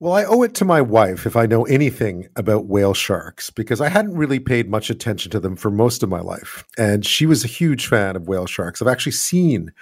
Well, I owe it to my wife if I know anything about whale sharks because I hadn't really paid much attention to them for most of my life. And she was a huge fan of whale sharks. I've actually seen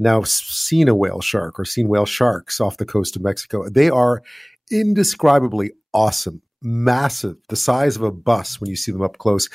now seen a whale shark or seen whale sharks off the coast of Mexico. They are indescribably awesome, massive, the size of a bus when you see them up close.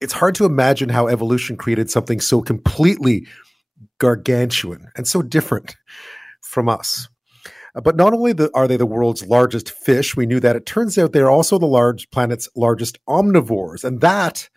It's hard to imagine how evolution created something so completely gargantuan and so different from us. But not only the, are they the world's largest fish, we knew that. It turns out they're also the large planet's largest omnivores, and that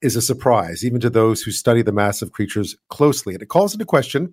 is a surprise even to those who study the massive creatures closely. And it calls into question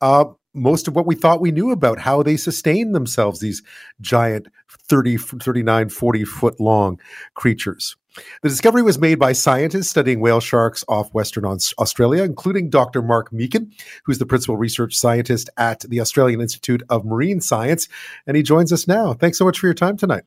uh, most of what we thought we knew about how they sustain themselves, these giant 30, 39, 40 foot long creatures. The discovery was made by scientists studying whale sharks off Western Australia, including Dr. Mark Meekan, who's the principal research scientist at the Australian Institute of Marine Science. And he joins us now. Thanks so much for your time tonight.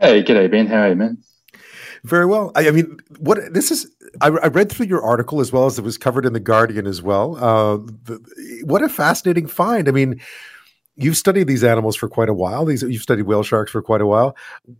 Hey, g'day, Ben. How are you, man? Very well. I, I mean, what this is, I, I, read through your article as well as it was covered in the Guardian as well. Uh, the, what a fascinating find. I mean, you've studied these animals for quite a while. These you've studied whale sharks for quite a while.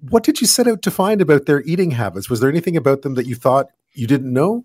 What did you set out to find about their eating habits? Was there anything about them that you thought you didn't know?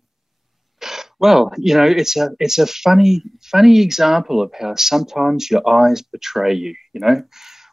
Well, you know, it's a it's a funny funny example of how sometimes your eyes betray you. You know,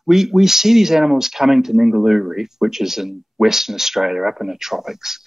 we we see these animals coming to Ningaloo Reef, which is in Western Australia, up in the tropics.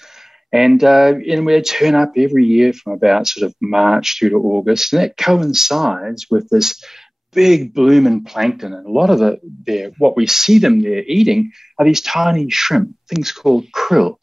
And, uh, and we turn up every year from about sort of March through to August, and that coincides with this big blooming plankton. And a lot of the what we see them there eating are these tiny shrimp, things called krill.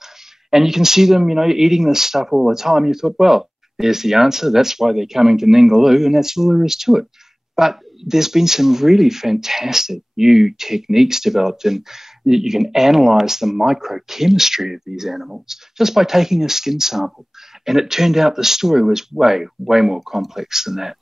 And you can see them, you know, eating this stuff all the time. You thought, well, there's the answer. That's why they're coming to Ningaloo, and that's all there is to it. But there's been some really fantastic new techniques developed, and you can analyze the microchemistry of these animals just by taking a skin sample. And it turned out the story was way, way more complex than that.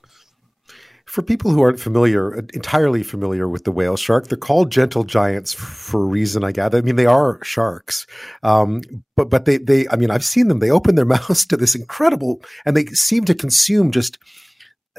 For people who aren't familiar, entirely familiar with the whale shark, they're called gentle giants for a reason, I gather. I mean, they are sharks, um, but but they they I mean, I've seen them. They open their mouths to this incredible, and they seem to consume just,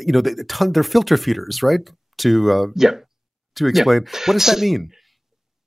you know, they, ton, they're filter feeders, right? To uh, yeah, to explain yeah. what does that mean?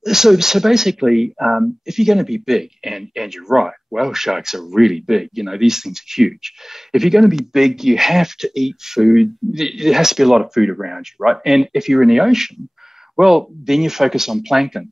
So, so basically, um, if you're going to be big, and and you're right, whale sharks are really big. You know, these things are huge. If you're going to be big, you have to eat food. There has to be a lot of food around you, right? And if you're in the ocean, well, then you focus on plankton,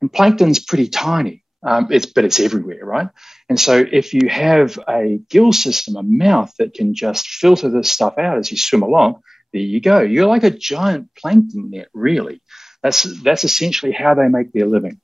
and plankton's pretty tiny. Um, it's but it's everywhere, right? And so if you have a gill system, a mouth that can just filter this stuff out as you swim along, there you go. You're like a giant plankton net, really. That's that's essentially how they make their living.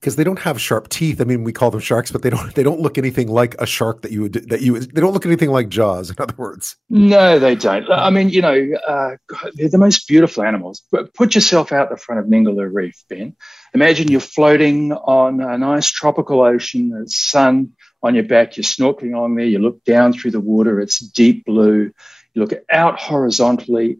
Because they don't have sharp teeth. I mean, we call them sharks, but they don't. They don't look anything like a shark that you would that you. They don't look anything like Jaws. In other words, no, they don't. I mean, you know, uh, they're the most beautiful animals. But put yourself out the front of Ningaloo Reef, Ben. Imagine you're floating on a nice tropical ocean. The sun on your back. You're snorkeling on there. You look down through the water. It's deep blue. You look out horizontally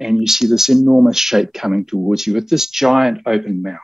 and you see this enormous shape coming towards you with this giant open mouth.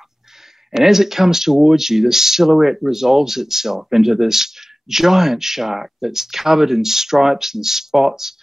And as it comes towards you, the silhouette resolves itself into this giant shark that's covered in stripes and spots.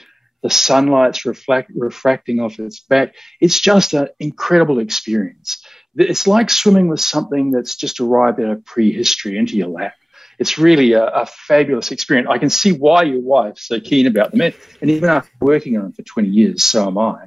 The sunlight's reflect, refracting off its back. It's just an incredible experience. It's like swimming with something that's just arrived out of prehistory into your lap it's really a, a, fabulous experience. I can see why your wife's so keen about them, and, and even after working on them for 20 years, so am I.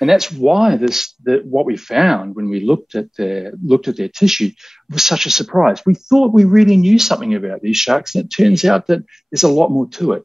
And that's why this that what we found when we looked at their looked at their tissue was such a surprise. We thought we really knew something about these sharks, and it turns out that there's a lot more to it.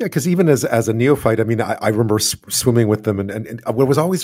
Yeah, because even as as a neophyte, I mean, I, I remember swimming with them, and, and, and what was always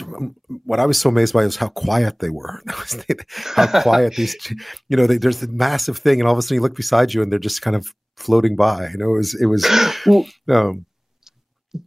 what I was so amazed by was how quiet they were. how quiet these, you know, they, there's the massive thing, and all of a sudden you look beside you, and they're just kind of floating by. You know, it was it was. well, um,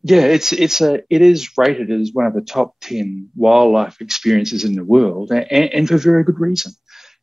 yeah, it's it's a it is rated as one of the top ten wildlife experiences in the world, and, and for very good reason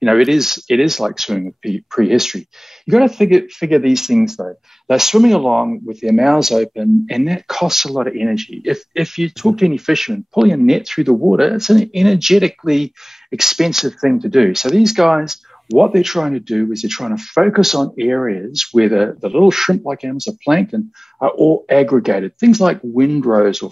you know, it is it is like swimming with prehistory. You've got to figure figure these things though. They're swimming along with their mouths open, and that costs a lot of energy. If if you talk to any fisherman, pulling a net through the water, it's an energetically expensive thing to do. So these guys what they're trying to do is they're trying to focus on areas where the, the little shrimp-like animals of plankton are all aggregated, things like windrows or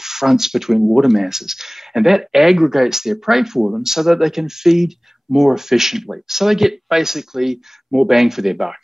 fronts between water masses. And that aggregates their prey for them so that they can feed more efficiently. So they get basically more bang for their buck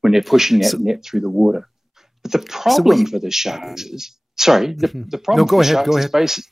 when they're pushing that so, net through the water. But the problem so for the sharks is sorry, the, mm-hmm. the problem no, go ahead, go ahead. Basic,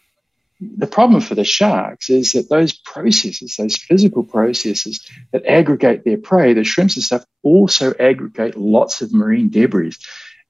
the problem for the sharks is that those processes, those physical processes that aggregate their prey, the shrimps and stuff, also aggregate lots of marine debris.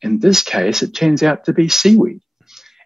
In this case, it turns out to be seaweed.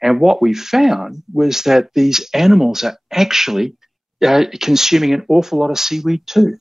And what we found was that these animals are actually uh, consuming an awful lot of seaweed too.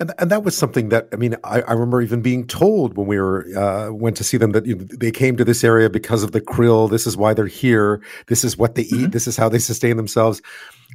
And, and that was something that I mean I, I remember even being told when we were uh, went to see them that you know, they came to this area because of the krill. This is why they're here. This is what they eat. Mm-hmm. This is how they sustain themselves.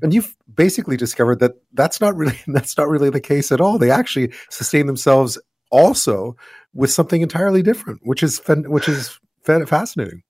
And you've basically discovered that that's not really that's not really the case at all. They actually sustain themselves also with something entirely different, which is which is fascinating.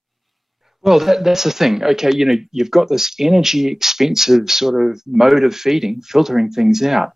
Well, that, that's the thing. Okay, you know, you've got this energy expensive sort of mode of feeding, filtering things out.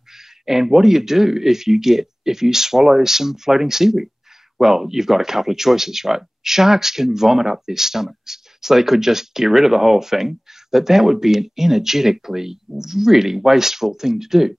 And what do you do if you get if you swallow some floating seaweed? Well, you've got a couple of choices, right? Sharks can vomit up their stomachs. So they could just get rid of the whole thing, but that would be an energetically really wasteful thing to do.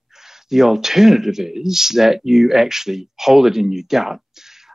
The alternative is that you actually hold it in your gut.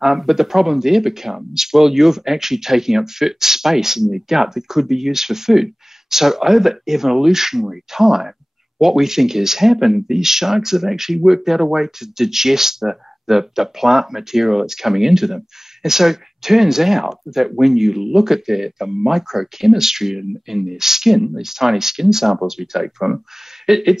Um, but the problem there becomes well, you're actually taking up space in your gut that could be used for food. So, over evolutionary time, what we think has happened, these sharks have actually worked out a way to digest the, the, the plant material that's coming into them. And so turns out that when you look at their, the microchemistry in, in their skin, these tiny skin samples we take from them, it, it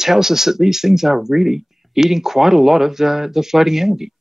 tells us that these things are really eating quite a lot of the, the floating algae.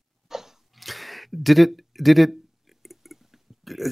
Did it did it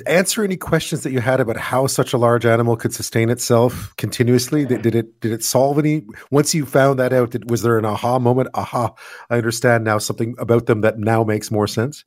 answer any questions that you had about how such a large animal could sustain itself continuously? Did, did it did it solve any? Once you found that out, did, was there an aha moment? Aha! I understand now something about them that now makes more sense.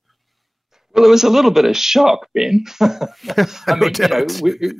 Well, it was a little bit of shock, Ben. I mean, you know, we,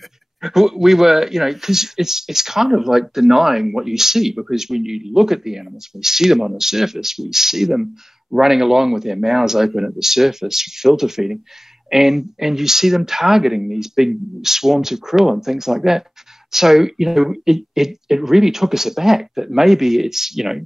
we were, you know, because it's it's kind of like denying what you see because when you look at the animals, we see them on the surface, we see them running along with their mouths open at the surface, filter feeding and and you see them targeting these big swarms of krill and things like that. So you know, it it it really took us aback that maybe it's you know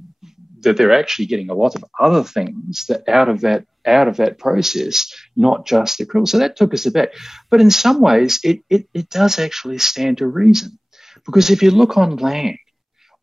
that they're actually getting a lot of other things that out of that out of that process, not just the krill. So that took us aback. But in some ways, it it, it does actually stand to reason, because if you look on land,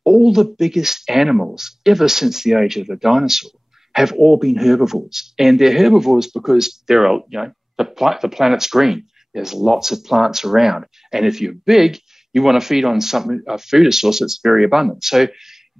all the biggest animals ever since the age of the dinosaur have all been herbivores, and they're herbivores because they're you know the, pl- the planet's green. There's lots of plants around. And if you're big, you want to feed on something, a food source that's very abundant. So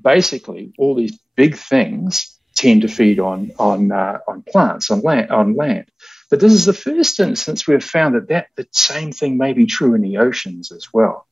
basically, all these big things tend to feed on, on, uh, on plants, on land, on land. But this is the first instance we've found that, that the same thing may be true in the oceans as well.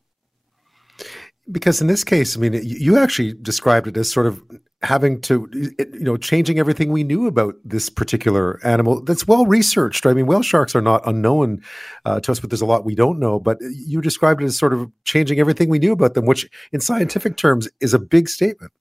Because in this case, I mean, you actually described it as sort of having to you know changing everything we knew about this particular animal that's well researched. I mean whale sharks are not unknown uh, to us but there's a lot we don't know. But you described it as sort of changing everything we knew about them which in scientific terms is a big statement.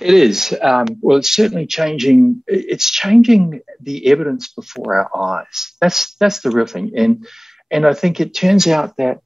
It is. Um, well it's certainly changing it's changing the evidence before our eyes. That's that's the real thing. And and i think it turns out that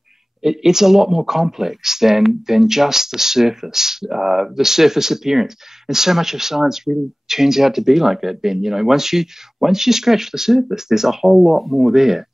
it, it's a lot more complex than than just the surface, uh, the surface appearance. And so much of science really turns out to be like that, Ben. You know, once you once you scratch the surface, there's a whole lot more there.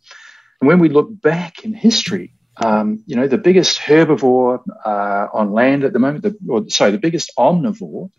And when we look back in history, um, you know, the biggest herbivore uh, on land at the moment, the, or sorry, the biggest omnivore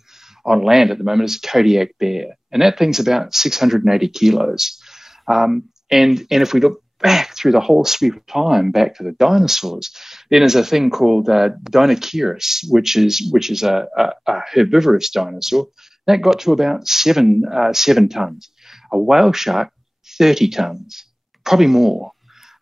on land at the moment is Kodiak bear, and that thing's about 680 kilos. Um, and and if we look back through the whole sweep of time, back to the dinosaurs, then there's a thing called uh, Deinocheirus, which is which is a, a, a, herbivorous dinosaur that got to about seven uh, seven tons. A whale shark, thirty tons, probably more.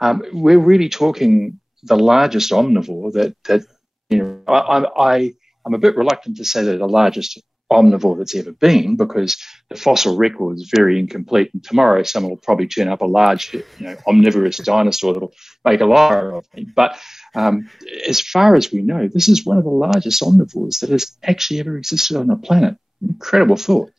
Um, we're really talking the largest omnivore that that you know. I, I I'm a bit reluctant to say they're the largest omnivore that's ever been because the fossil record is very incomplete. And tomorrow, someone will probably turn up a large, you know, omnivorous dinosaur that'll make a liar of me. But um, as far as we know, this is one of the largest omnivores that has actually ever existed on the planet. Incredible thought.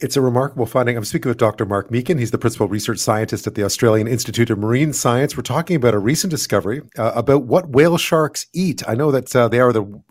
It's a remarkable finding. I'm speaking with Dr. Mark Meekan. He's the principal research scientist at the Australian Institute of Marine Science. We're talking about a recent discovery uh, about what whale sharks eat. I know that uh, they are the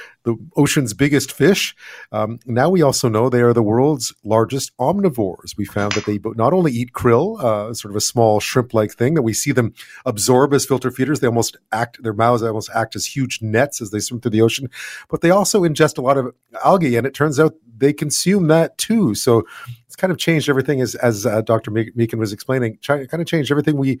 the ocean's biggest fish. Um, now we also know they are the world's largest omnivores. We found that they not only eat krill, uh, sort of a small shrimp-like thing that we see them absorb as filter feeders. They almost act their mouths almost act as huge nets as they swim through the ocean, but they also ingest a lot of algae, and it turns out they consume that too. So it's kind of changed everything, as as uh, Dr. Meekan was explaining. kind of changed everything we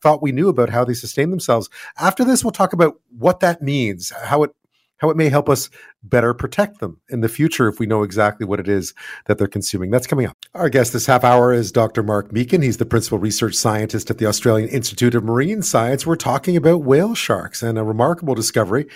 thought we knew about how they sustain themselves. After this, we'll talk about what that means, how it how it may help us better protect them in the future if we know exactly what it is that they're consuming. That's coming up. Our guest this half hour is Dr. Mark Meekan. He's the principal research scientist at the Australian Institute of Marine Science. We're talking about whale sharks and a remarkable discovery.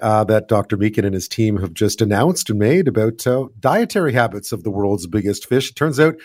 Uh, that Dr. Meekan and his team have just announced and made about uh, dietary habits of the world's biggest fish. It turns out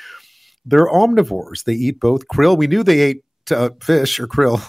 they're omnivores. They eat both krill. We knew they ate uh, fish or krill.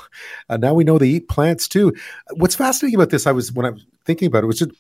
Uh, now we know they eat plants too. What's fascinating about this, I was when I was thinking about it, was just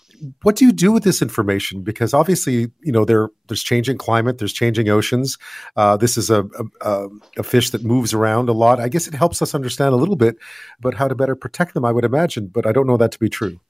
what do you do with this information? Because obviously, you know, there there's changing climate, there's changing oceans. Uh, this is a, a, a fish that moves around a lot. I guess it helps us understand a little bit about how to better protect them. I would imagine, but I don't know that to be true.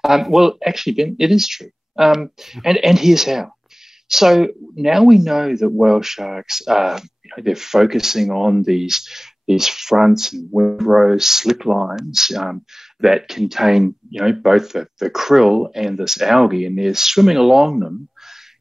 um, well, actually, Ben, it is true, um, and and here's how. So now we know that whale sharks are, you know, they're focusing on these these fronts and windrows, slip lines um, that contain, you know, both the, the krill and this algae, and they're swimming along them,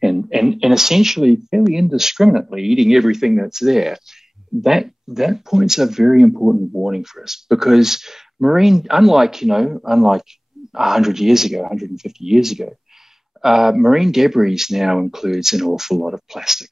and and and essentially fairly indiscriminately eating everything that's there. That that points a very important warning for us because marine, unlike you know, unlike 100 years ago, 150 years ago, uh, marine debris now includes an awful lot of plastic.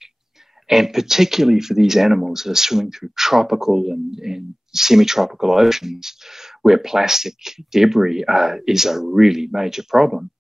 And particularly for these animals that are swimming through tropical and, and semi tropical oceans, where plastic debris uh, is a really major problem.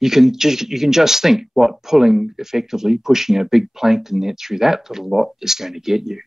You can, just, you can just think what pulling effectively, pushing a big plankton net through that little lot is going to get you.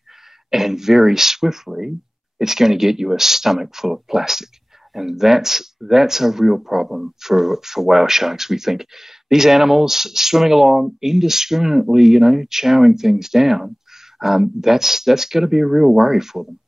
And very swiftly, it's going to get you a stomach full of plastic. And that's, that's a real problem for, for whale sharks, we think these animals swimming along indiscriminately, you know, chowing things down, um, that's that's going to be a real worry for them.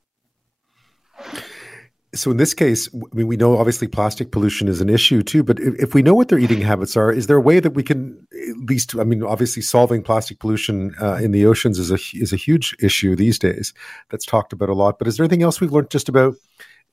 So in this case, I mean, we know obviously plastic pollution is an issue too. But if, if, we know what their eating habits are, is there a way that we can at least? I mean, obviously, solving plastic pollution uh, in the oceans is a is a huge issue these days. That's talked about a lot. But is there anything else we've learned just about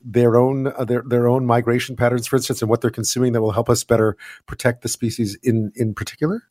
their own uh, their their own migration patterns, for instance, and what they're consuming that will help us better protect the species in in particular?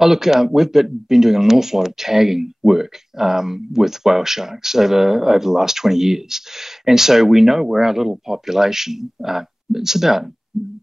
Oh, look, uh, we've been doing an awful lot of tagging work um, with whale sharks over over the last twenty years, and so we know where our little population. Uh, it's about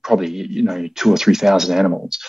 probably you know two or three thousand animals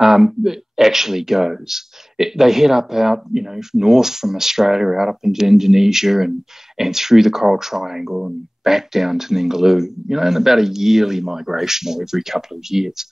um, actually goes. It, they head up out, you know, north from Australia, out up into Indonesia, and and through the Coral Triangle, and back down to Ningaloo. You know, and about a yearly migration, or every couple of years.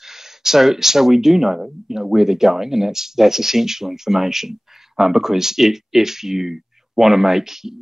So, so we do know, you know, where they're going, and that's that's essential information. Um, because if if you want to make, you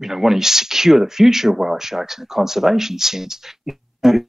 know, want to secure the future of whale sharks in a conservation sense, you know,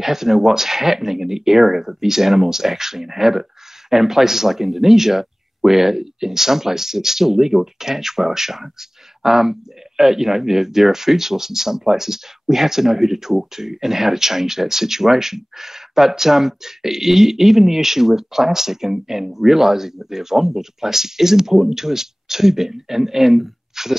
you have to know what's happening in the area that these animals actually inhabit. And in places like Indonesia, where in some places it's still legal to catch whale sharks, um, uh, you know, they're, they're, a food source in some places. We have to know who to talk to and how to change that situation. But um, e- even the issue with plastic and, and realizing that they're vulnerable to plastic is important to us too, Ben. And, and for the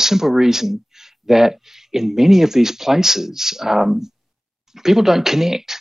simple reason that in many of these places, um, people don't connect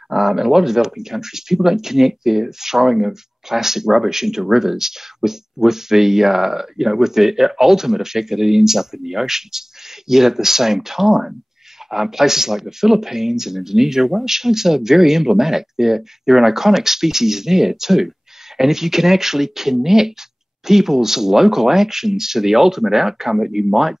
um, in a lot of developing countries, people don't connect their throwing of plastic rubbish into rivers with with the uh, you know with the ultimate effect that it ends up in the oceans. Yet at the same time, um, places like the Philippines and Indonesia, whale sharks are very emblematic. They're they're an iconic species there too. And if you can actually connect people's local actions to the ultimate outcome that you might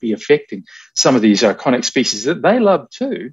be affecting some of these iconic species that they love too,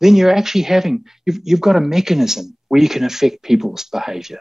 then you're actually having you've, you've got a mechanism where you can affect people's behavior.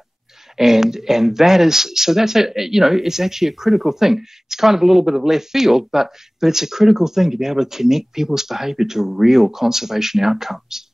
And and that is so that's a you know it's actually a critical thing. It's kind of a little bit of left field but but it's a critical thing to be able to connect people's behavior to real conservation outcomes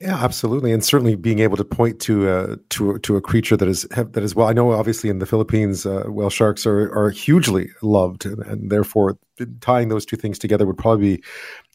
Yeah, absolutely, and certainly being able to point to uh, to to a creature that is that is well. I know obviously in the Philippines, uh, whale sharks are are hugely loved, and, and, therefore tying those two things together would probably be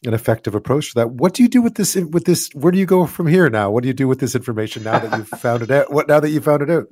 an effective approach to that. What do you do with this? With this, where do you go from here now? What do you do with this information now that you've found it out? What now that you found it out?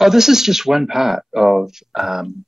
Oh, this is just one part of. Um,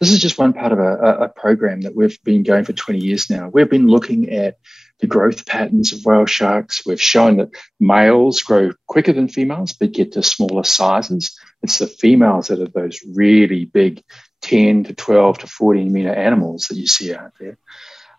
this is just one part of a, a program that we've been going for 20 years now. We've been looking at the growth patterns of whale sharks. We've shown that males grow quicker than females, but get to smaller sizes. It's the females that are those really big 10 to 12 to 14 meter animals that you see out there.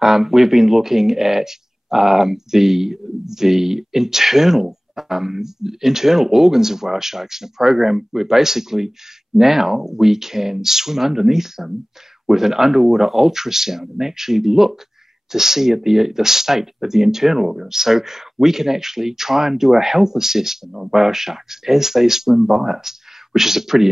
Um, we've been looking at um, the, the internal um, internal organs of whale sharks in a program where basically now we can swim underneath them with an underwater ultrasound and actually look to see at the, the state of the internal organs. So we can actually try and do a health assessment on whale sharks as they swim by us, which is a pretty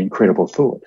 incredible thought.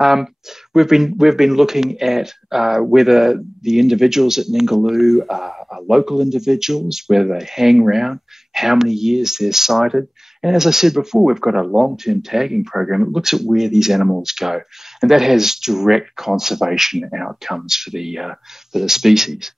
Um, we've been we've been looking at uh, whether the individuals at Ningaloo are, are, local individuals, whether they hang around, how many years they're sighted, and as I said before, we've got a long-term tagging program that looks at where these animals go, and that has direct conservation outcomes for the uh, for the species.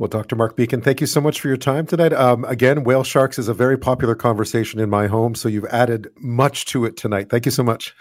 Well, Dr. Mark Meekan, thank you so much for your time tonight. Um, again, whale sharks is a very popular conversation in my home, so you've added much to it tonight. Thank you so much.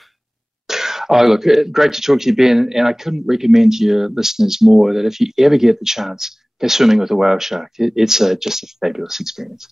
Oh, look, uh, great to talk to you, Ben. And I couldn't recommend to your listeners more that if you ever get the chance, go swimming with a whale shark. It's a, just a fabulous experience.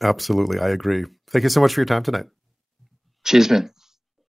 Absolutely. I agree. Thank you so much for your time tonight. Cheers, Ben.